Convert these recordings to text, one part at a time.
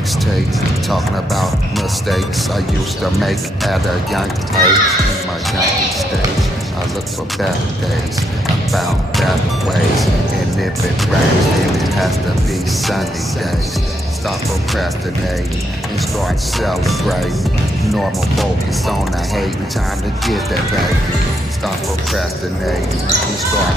mixtape talking about mistakes I used to make at a young age. In my young stage, I look for better days. I found better ways, and if it rains, then it has to be sunny days. Stop procrastinating and start celebrating. Normal focus on the hating, time to get that baby. Stop procrastinating and start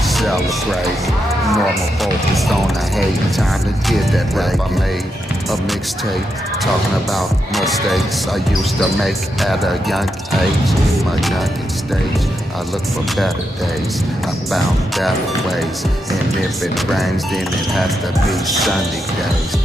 celebrating. Normal focus on the hating, time to get that baby. I made a mixtape talking about mistakes I used to make at a young age. My young stage, I look for better days. I found better ways, and if it rains, then it has to be sunny days.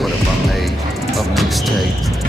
What if I made a mixtape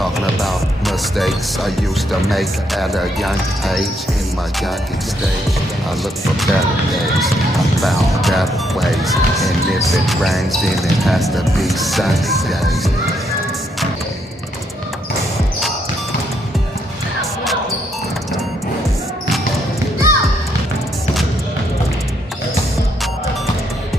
talking about mistakes I used to make at a young age? In my young stage, I look for better days. I found better ways, and if it rains, then it has to be sunny days.